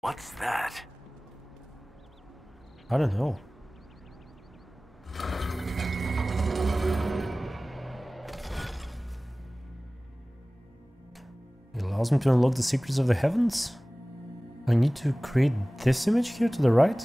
What's that? I don't know. It allows me to unlock the secrets of the heavens? I need to create this image here to the right?